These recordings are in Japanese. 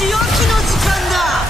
仕置きの時間だ。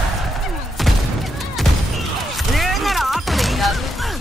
礼なら後でいい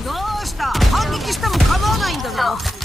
どうした？反撃しても構わないんだぞ。